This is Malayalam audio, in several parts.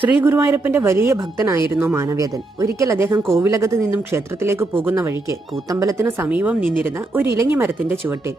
ശ്രീ ഗുരുവായൂരപ്പന്റെ വലിയ ഭക്തനായിരുന്നു മാനവേദൻ ഒരിക്കൽ അദ്ദേഹം കോവിലകത്ത് നിന്നും ക്ഷേത്രത്തിലേക്ക് പോകുന്ന വഴിക്ക് കൂത്തമ്പലത്തിന് സമീപം നിന്നിരുന്ന ഒരു ഇലങ്ങി മരത്തിന്റെ ചുവട്ടിൽ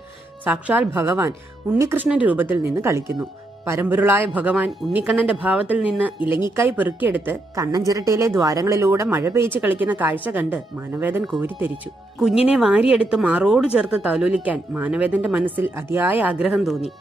സാക്ഷാൽ ഭഗവാൻ ഉണ്ണികൃഷ്ണൻ രൂപത്തിൽ നിന്ന് കളിക്കുന്നു. പരമ്പൊരുളായ ഭഗവാൻ ഉണ്ണിക്കണ്ണന്റെ ഭാവത്തിൽ നിന്ന് ഇലങ്ങിക്കായി പെറുക്കിയെടുത്ത് കണ്ണൻ ചിരട്ടയിലെ ദ്വാരങ്ങളിലൂടെ മഴ പെയ്ച്ച് കളിക്കുന്ന കാഴ്ച കണ്ട് മാനവേദൻ കോരിത്തെരിച്ചു കുഞ്ഞിനെ വാരിയെടുത്ത് മാറോട് ചേർത്ത് തലോലിക്കാൻ മാനവേദന്റെ മനസ്സിൽ അതിയായ ആഗ്രഹം തോന്നി.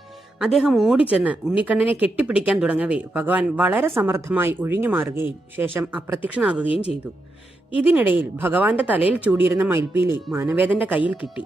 അദ്ദേഹം ഓടിച്ചെന്ന് ഉണ്ണിക്കണ്ണനെ കെട്ടിപ്പിടിക്കാൻ തുടങ്ങവേ ഭഗവാൻ വളരെ സമർത്ഥമായി ഒഴിഞ്ഞു മാറുകയും ശേഷം അപ്രത്യക്ഷനാകുകയും ചെയ്തു. ഇതിനിടയിൽ ഭഗവാന്റെ തലയിൽ ചൂടിയിരുന്ന മയിൽപ്പീലി മാനവേദന്റെ കയ്യിൽ കിട്ടി.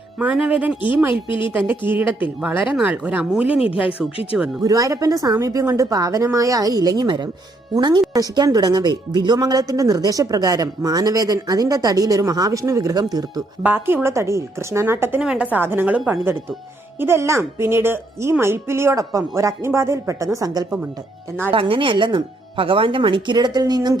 മാനവേദൻ ഈ മയിൽപ്പീലി തന്റെ കിരീടത്തിൽ വളരെ നാൾ ഒരു അമൂല്യനിധിയായി സൂക്ഷിച്ചു വന്നു. ഗുരുവായൂരപ്പന്റെ സാമീപ്യം കൊണ്ട് പാവനമായ ആ ഇലങ്ങിമരം ഉണങ്ങി നശിക്കാൻ തുടങ്ങവേ വില്വമംഗലത്തിന്റെ നിർദ്ദേശപ്രകാരം മാനവേദൻ അതിന്റെ തടിയിൽ ഒരു മഹാവിഷ്ണു വിഗ്രഹം തീർത്തു. ബാക്കിയുള്ള തടിയിൽ കൃഷ്ണനാട്ടത്തിന് വേണ്ട സാധനങ്ങളും പണിതെടുത്തു. ഇതെല്ലാം പിന്നീട് ഈ മയിൽപ്പിലിയോടൊപ്പം ഒരു അഗ്നിബാധയിൽ പെട്ടെന്ന് സങ്കല്പമുണ്ട്. എന്നാൽ അങ്ങനെയല്ലെന്നും ഭഗവാന്റെ മണിക്കിരീടത്തിൽ നിന്നും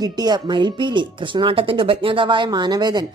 കിട്ടിയ മയിൽപ്പീലി കൃഷ്ണനാട്ടത്തിന്റെ ഉപജ്ഞാതാവായ മാനവേദൻ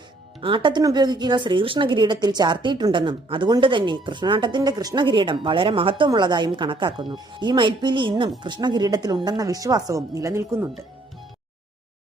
ആട്ടത്തിന് ഉപയോഗിക്കുന്ന ശ്രീകൃഷ്ണ കിരീടത്തിൽ ചാർത്തിയിട്ടുണ്ടെന്നും അതുകൊണ്ട് തന്നെ കൃഷ്ണനാട്ടത്തിന്റെ കൃഷ്ണകിരീടം വളരെ മഹത്വമുള്ളതായും കണക്കാക്കുന്നു. ഈ മയിൽപ്പീലി ഇന്നും കൃഷ്ണകിരീടത്തിൽ ഉണ്ടെന്ന വിശ്വാസവും നിലനിൽക്കുന്നുണ്ട്.